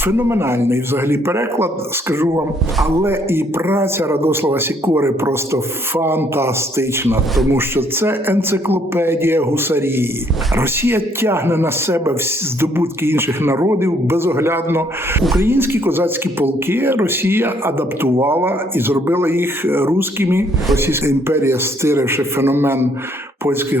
феноменальний взагалі переклад, скажу вам. Але і праця Радослава Сікори просто фантастична, тому що це енциклопедія гусарії. Росія тягне на себе здобутки інших народів безоглядно. Українські козацькі полки Росія адаптувала і зробила їх руськими. Російська імперія, стиривши феномен польських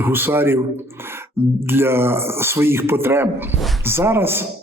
гусарів для своїх потреб, зараз.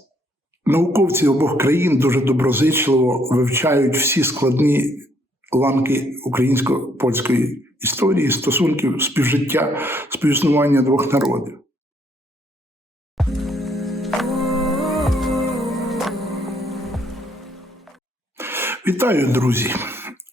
Науковці обох країн дуже доброзичливо вивчають всі складні ланки українсько-польської історії, стосунків співжиття, співіснування двох народів. Вітаю, друзі!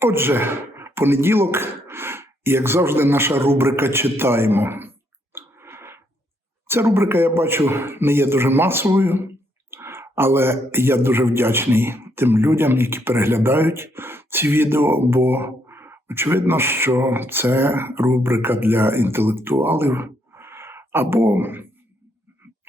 Отже, понеділок, як завжди, наша рубрика Читаємо. Ця рубрика, я бачу, не є дуже масовою. Але я дуже вдячний тим людям, які переглядають ці відео, бо очевидно, що це рубрика для інтелектуалів або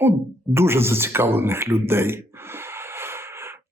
ну, дуже зацікавлених людей.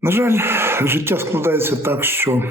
На жаль, життя складається так, що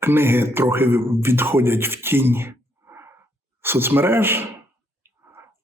книги трохи відходять в тінь соцмереж,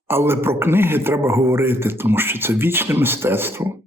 але про книги треба говорити, тому що це вічне мистецтво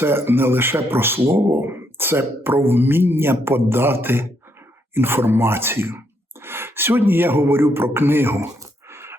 це не лише про слово, це про вміння подати інформацію. Сьогодні я говорю про книгу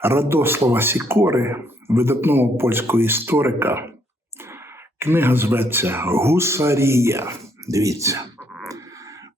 Радослава Сікори, видатного польського історика. Книга зветься Гусарія. Дивіться.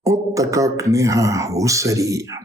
От така книга Гусарія.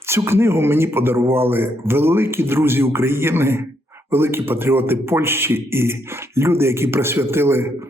Цю книгу мені подарували великі друзі України, великі патріоти Польщі і люди, які присвятили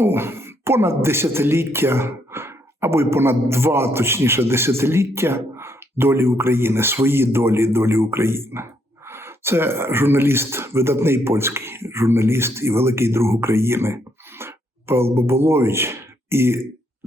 ну, понад десятиліття, або й понад два, точніше, десятиліття долі України, свої долі долі України. Це журналіст, видатний польський журналіст і великий друг України Павел Боболович і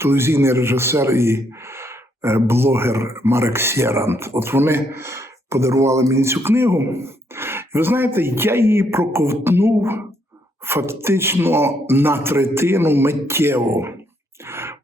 телевізійний режисер і е, блогер Марек Сєрант. От вони подарували мені цю книгу. І ви знаєте, я її проковтнув фактично на третину миттєво.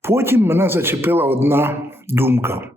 Потім мене зачепила одна думка,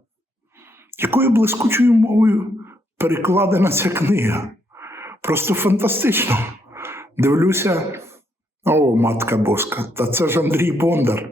якою блискучою мовою перекладена ця книга. Просто фантастично. Дивлюся, о, матка Боска, та це ж Андрій Бондар.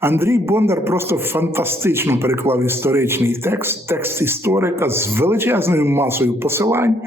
Андрій Бондар просто фантастично переклав історичний текст, текст історика з величезною масою посилань.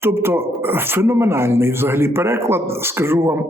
Тобто феноменальний взагалі переклад, скажу вам.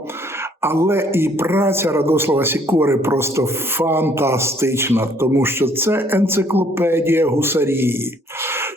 Але і праця Радослава Сікори просто фантастична, тому що це енциклопедія гусарії.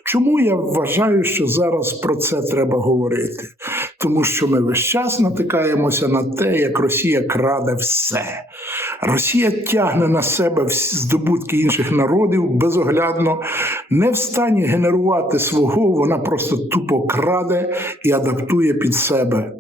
Чому я вважаю, що зараз про це треба говорити? Тому що ми весь час натикаємося на те, як Росія краде все. Росія тягне на себе здобутки інших народів безоглядно, не в стані генерувати свого, вона просто тупо краде і адаптує під себе.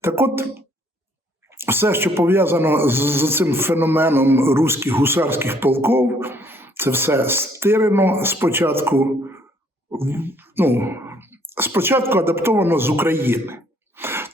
Так от. Все, що пов'язано з цим феноменом руських гусарських полков, це все стирено спочатку, ну, спочатку адаптовано з України.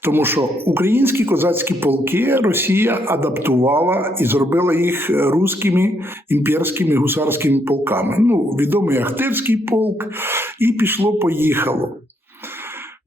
Тому що українські козацькі полки Росія адаптувала і зробила їх руськими імперськими гусарськими полками. Ну, відомий Ахтирський полк, і пішло-поїхало.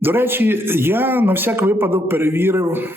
До речі, я на всяк випадок перевірив.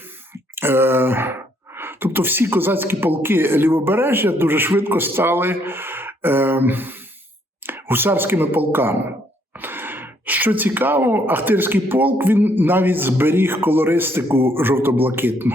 Е, тобто всі козацькі полки лівобережжя дуже швидко стали е, гусарськими полками. Що цікаво, Ахтирський полк він навіть зберіг колористику жовто-блакитну.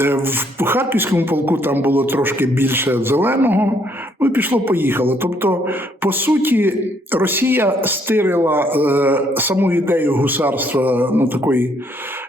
Е, в Харківському полку там було трошки більше зеленого, ну і пішло-поїхало. Тобто, по суті, Росія стирила е, саму ідею гусарства ну, такої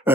е,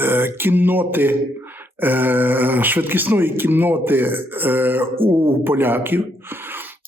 е, кінноти, е, швидкісної кінноти е, у поляків.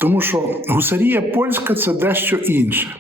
Тому що гусарія польська це дещо інше.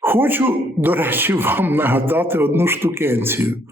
Хочу, до речі, вам нагадати одну штукенцію.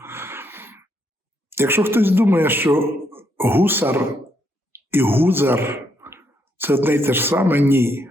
Якщо хтось думає, що гусар і гузар це одне й те ж саме, ні.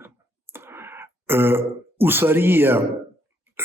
Е, Усарія,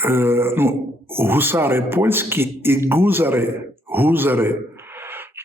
е, ну, гусари польські і гузари гузари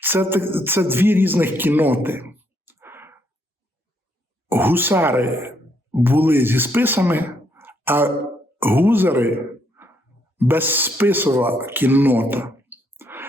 це, це дві різних кіноти. Гусари були зі списами, а гузари безсписова кіннота.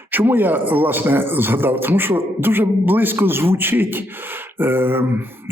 Чому я власне згадав? Тому що дуже близько звучить е,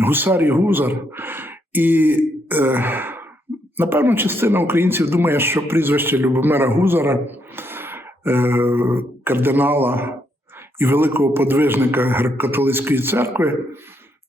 гусар і гузар. І е, напевно частина українців думає, що прізвище Любомира Гузара, е, кардинала і великого подвижника греко-католицької церкви,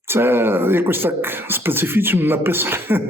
це якось так специфічно написане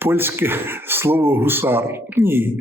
польське слово гусар. Ні.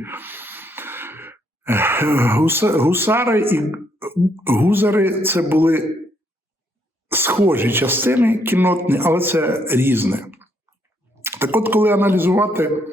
Гусари і гузари це були схожі частини кінотні, але це різне. Так от, коли аналізувати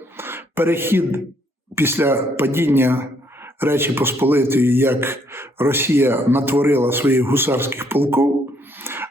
перехід після падіння Речі Посполитої, як Росія натворила своїх гусарських полків,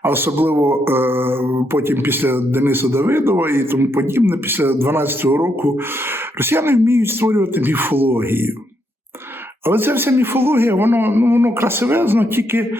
а особливо е, потім після Дениса Давидова і тому подібне, після 12-го року, росіяни вміють створювати міфологію. Але ця вся міфологія, воно, ну, воно красивезно, тільки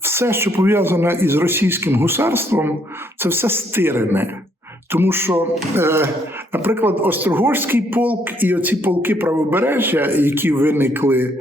все, що пов'язане із російським гусарством, це все стирене. Тому що, е, наприклад, Острогорський полк і оці полки правобережжя, які виникли,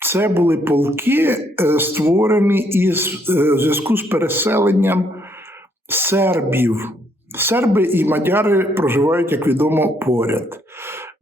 це були полки, е, створені із е, зв'язку з переселенням сербів. Серби і мадяри проживають, як відомо, поряд.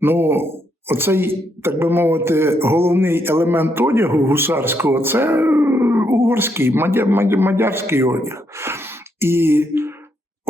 Ну, оцей, так би мовити, головний елемент одягу гусарського це е, угорський, мадя, мадя, мадярський одяг. І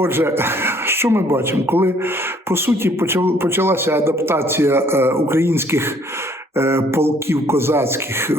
Отже, що ми бачимо? Коли по суті почалася адаптація українських полків козацьких е,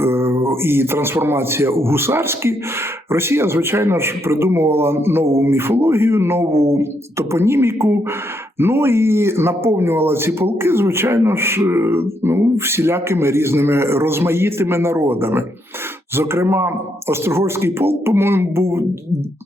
і трансформація у гусарські, Росія, звичайно ж, придумувала нову міфологію, нову топоніміку, ну і наповнювала ці полки, звичайно ж, е, ну, всілякими різними розмаїтими народами. Зокрема, Острогорський полк, по-моєму, був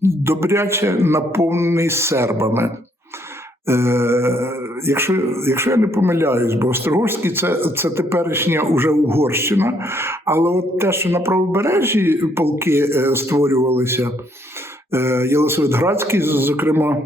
добряче наповнений сербами. Е, якщо, якщо я не помиляюсь, бо Острогорський це, це теперішня уже Угорщина, але от те, що на правобережжі полки е, створювалися, е, Єлисаветградський, зокрема,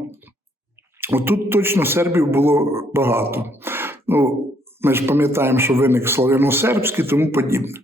отут точно сербів було багато. Ну, ми ж пам'ятаємо, що виник слов'яно-сербський, тому подібне.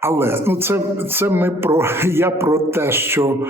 Але ну це, це ми про я про те, що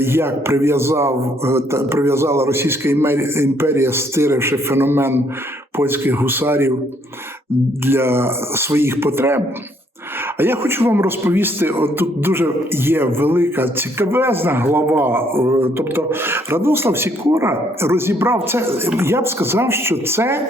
як прив'язав е, прив'язала Російська імперія, стиривши феномен польських гусарів для своїх потреб. А я хочу вам розповісти: от тут дуже є велика цікавезна глава. е, Тобто Радослав Сікора розібрав це. Я б сказав, що це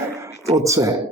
оце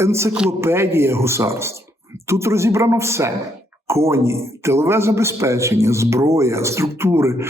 енциклопедія гусарства. Тут розібрано все: коні, тилове забезпечення, зброя, структури,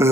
е,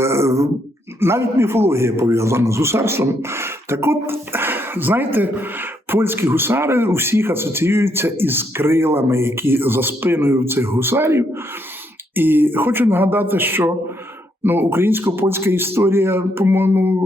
навіть міфологія пов'язана з гусарством. Так от, знаєте, польські гусари у всіх асоціюються із крилами, які за спиною цих гусарів. І хочу нагадати, що ну, українсько-польська історія, по-моєму,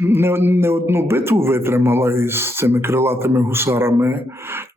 не, не одну битву витримала із цими крилатими гусарами.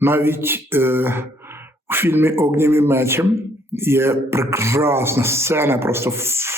Навіть е, у фільмі Огнєм і мечем є прекрасна сцена, просто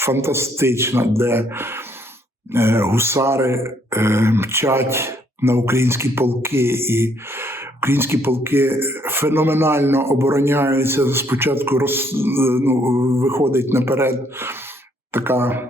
фантастична, де е, гусари е, мчать на українські полки, і українські полки феноменально обороняються. Спочатку роз, ну, виходить наперед така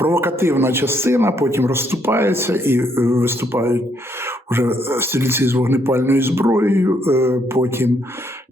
провокативна частина, потім розступається і е, виступають вже стрільці з вогнепальною зброєю, е, потім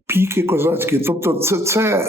піки козацькі. Тобто, це, це е,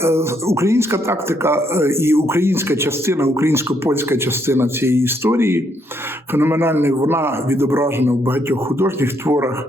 українська тактика е, і українська частина, українсько-польська частина цієї історії феноменальна. Вона відображена в багатьох художніх творах.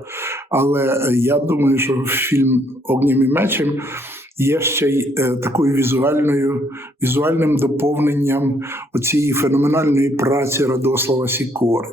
Але я думаю, що фільм Огнєм і мечем є ще й е, такою візуальною, візуальним доповненням оцієї феноменальної праці Радослава Сікори.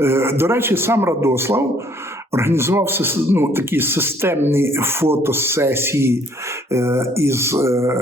Е, До речі, сам Радослав організував ну, такі системні фотосесії е, із е,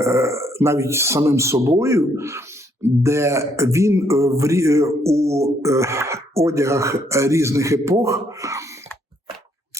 навіть самим собою, де він е, в, у одягах різних епох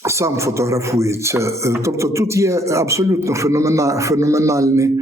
сам фотографується. Тобто тут є абсолютно феномена, феноменальні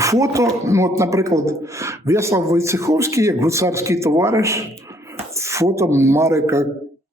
фото. Ну, от, наприклад, В'яслав Войцеховський, як гуцарський товариш, фото Марика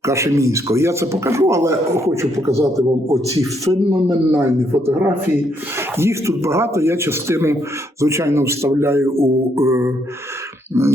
Кашемінського. Я це покажу, але хочу показати вам оці феноменальні фотографії. Їх тут багато. Я частину, звичайно, вставляю у е,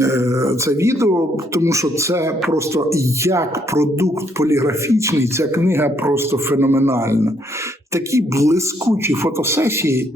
е, це відео, тому що це просто як продукт поліграфічний, ця книга просто феноменальна. Такі блискучі фотосесії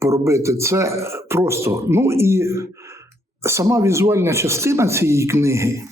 поробити це просто. Ну і сама візуальна частина цієї книги.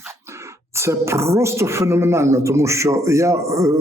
Це просто феноменально, тому що я е,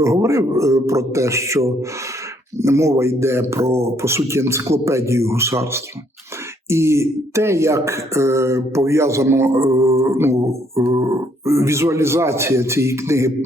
говорив е, про те, що мова йде про по суті енциклопедію гусарства. І те, як е, пов'язано е, ну, е, візуалізація цієї книги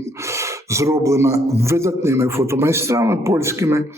зроблена видатними фотомайстрами польськими.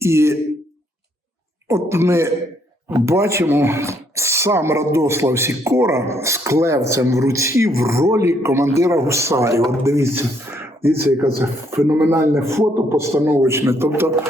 І от ми бачимо сам Радослав Сікора з клевцем в руці в ролі командира гусарів. От дивіться, дивіться, яке це феноменальне фото постановочне. Тобто,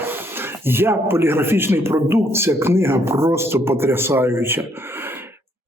як поліграфічний продукт, ця книга просто потрясаюча.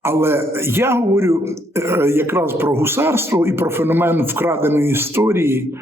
Але я говорю е, якраз про гусарство і про феномен вкраденої історії,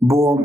бо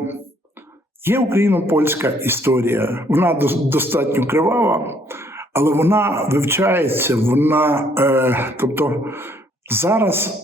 є україно-польська історія. Вона достатньо кривава, але вона вивчається, вона, е, тобто зараз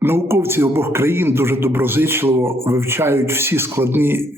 науковці обох країн дуже доброзичливо вивчають всі складні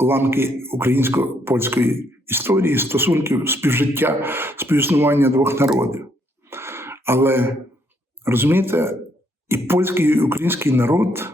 ланки українсько-польської історії, стосунків співжиття, співіснування двох народів. Але розумієте, і польський, і український народ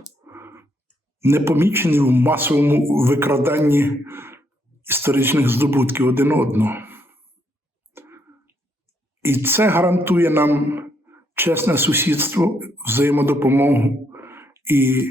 не помічений в масовому викраданні історичних здобутків один одного. І це гарантує нам чесне сусідство, взаємодопомогу і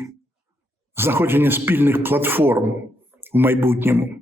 знаходження спільних платформ в майбутньому.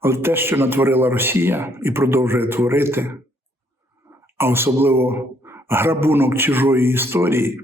Але те, що натворила Росія і продовжує творити, а особливо грабунок чужої історії.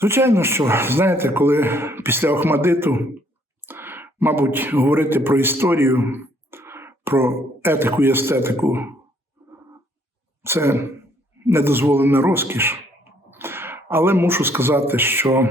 Звичайно, що, знаєте, коли після Охмадиту, мабуть, говорити про історію, про етику і естетику, це недозволена розкіш. Але мушу сказати, що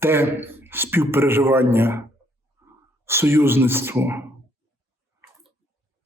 те співпереживання, союзництво,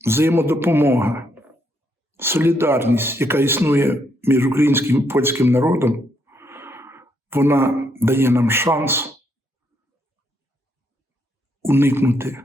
взаємодопомога, солідарність, яка існує між українським і польським народом, вона дає нам шанс уникнути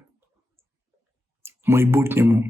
в майбутньому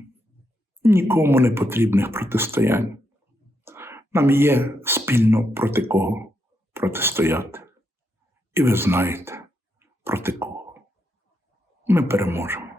нікому не потрібних протистоянь. Нам є спільно проти кого протистояти. І ви знаєте, проти кого. Ми переможемо.